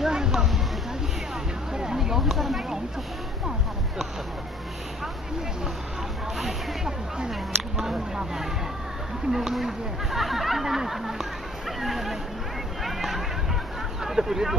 이것도 대여하는 거 근데 여기 사람들은 엄청 큰다 사람. 키가 좋잖아. 이거 먹는 거 봐봐. 이렇게 먹으면 이제 그냥 근데 우리도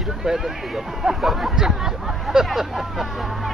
이름 봐야 되는데 옆에 있다가 걱정이죠.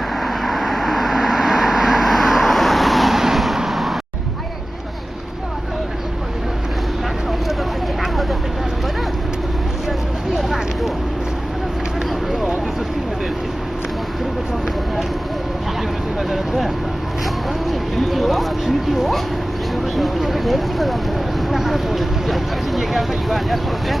비디오? 비디오를 왜 찍으려고 당신 얘기한 거 이거 아니야? 그런데?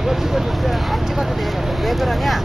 이거 찍어줄게. 안 찍어도 돼. 왜 그러냐?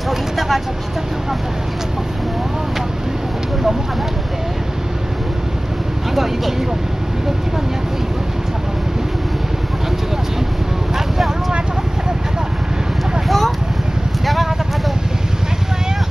저 이따가 저 기차 타고 가면 이걸 넘어가면 안 돼. 이거 이거 이거 이거 찍었냐고 이거 기차 안 찍었지? 아 그래 얼른 와 저거 받아 받아. 어? 내가 가서 받아올게. 빨리 와요.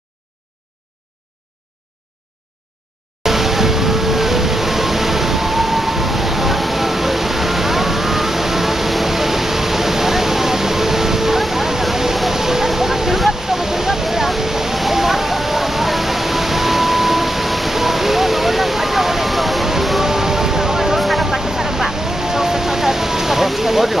저 사람 봐, 저 사람 봐. 저거 저저 찍 어. 어, 어디가?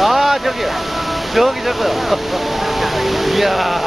아, 저기. 저기 저거요. 이야.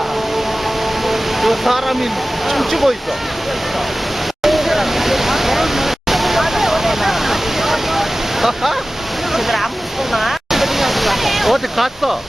저 사람이 춤추고 있어. 어디 갔어?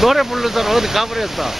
노래 부르더라 어디 가버렸어?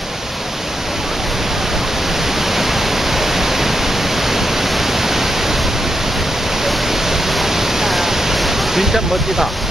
진짜 멋지다.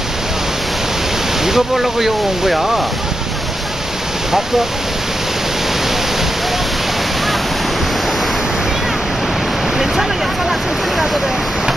이거 보려고 여기 온 거야. 갔어? 괜찮아, 괜찮아. 천천히 가도 돼.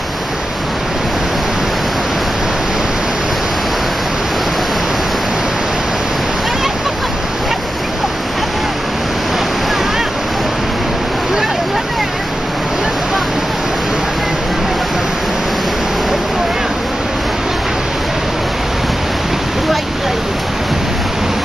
이리 와, 이리 와,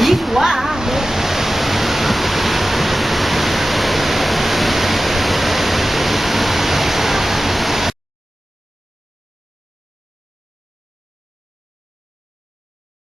이리 와.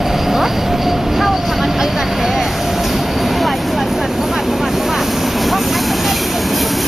이리 와. 샤워차가 저기 갔대. 이리 와, 이리 와, 이리 와. 더 가, 더 가, 더 가. 더 갈 때까지 좀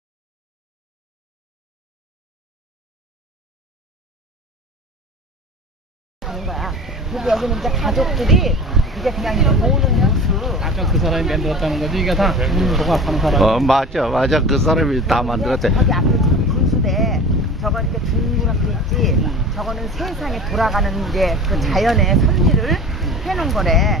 가는 거야. 그리고 여기는 이제 가족들이 이제 그냥 이렇게 모으는 모습. 아까 그 사람이 만들었다는 거지? 이게 다? 조각하는 사람. 어, 맞아, 맞아. 그 사람이 다 만들었대. 저기 앞에 지금 분수대 저거 이렇게 둥그렇게 있지. 저거는 세상에 돌아가는 이제 그 자연의 섭리를 해놓은 거래.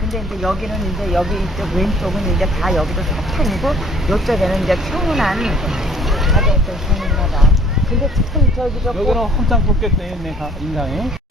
근데 이제 여기는 이제 여기 이쪽 왼쪽은 이제 다 여기도 다 편이고 이쪽에는 이제 평온한 편인가 봐. 근데 참 저기 저 여기는 한참 붙겠네, 내가 인상에.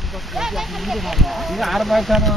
이거 아르바이트는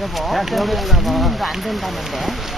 여보 대학생 여기 봐. 거안 된다는데.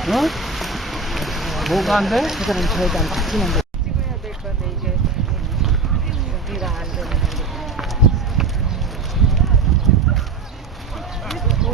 응? 뭐가 안 돼? 그들은 저희한테 바뀌는데. 찍어야 될 건데 이제 여기가 안 되는데. 안 쳐도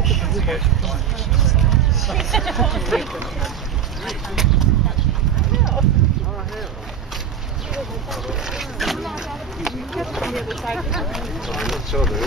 I'm not sure what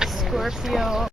you? Scorpio.